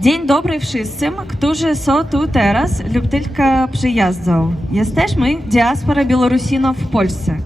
Dzień dobry wszystkim, którzy są tu teraz lub tylko przyjeżdżą. Jesteśmy diaspora Białorusinów w Polsce.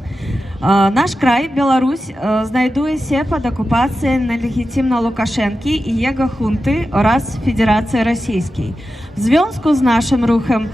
Наш край, Білорусь, знайдується під окупацією нелегітимно Лукашенки і його хунти раз Федерації Російської В зв'язку з нашим рухом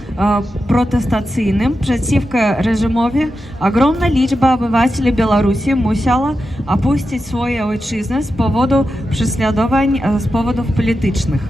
протестаційним противко режимові огромна лічба обивателів Білорусі мусила опустити свою отчизну з поводу преслідувань з поводу політичних.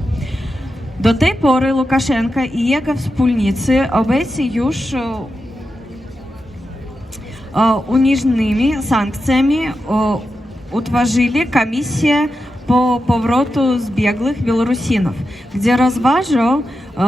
Do tej pory Łukaszenka i jego wspólnicy obecni już uniżnymi sankcjami utworzyli komisję po powrotu zbiegłych Białorusinów, gdzie rozważą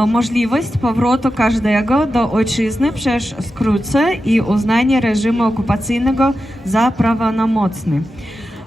możliwość powrotu każdego do ojczyzny przez skrócę i uznanie reżimu okupacyjnego za prawomocny.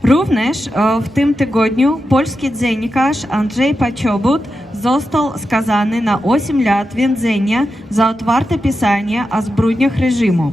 Również w tym tygodniu polski dziennikarz Andrzej Paciobut został skazany na 8 lat więzienia za otwarte pisanie o zbrodniach reżimu.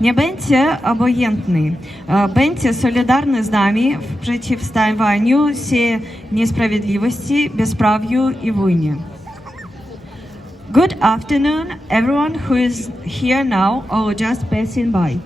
Nie będzie obojętny, e, będzie solidarny z nami w przeciwstawaniu się niesprawiedliwości, bezprawiu i wojnie. Good afternoon, everyone who is here now or just passing by.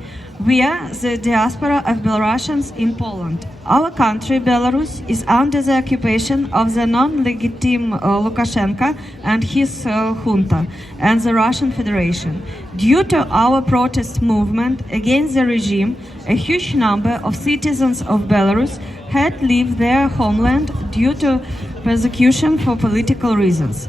We are the diaspora of Belarusians in Poland. Our country, Belarus, is under the occupation of the non-legitimate uh, Lukashenko and his uh, junta and the Russian Federation. Due to our protest movement against the regime, a huge number of citizens of Belarus had left their homeland due to persecution for political reasons.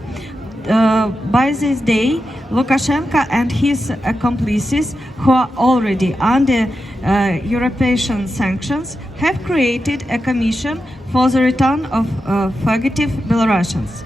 Uh, by this day, Lukashenko and his accomplices, who are already under uh, European sanctions, have created a commission for the return of uh, fugitive Belarusians,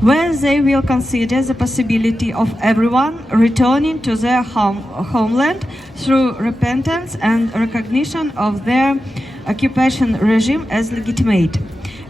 where they will consider the possibility of everyone returning to their home, homeland through repentance and recognition of their occupation regime as legitimate.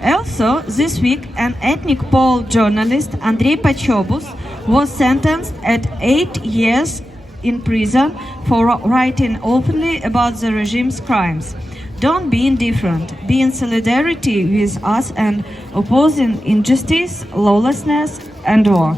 Also, this week, an ethnic Pole journalist, Andrei Pachobus, was sentenced at eight years in prison for writing openly about the regime's crimes. Don't be indifferent. Be in solidarity with us and opposing injustice, lawlessness and war.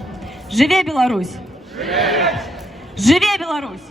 Живе Білорусь! Живе Білорусь!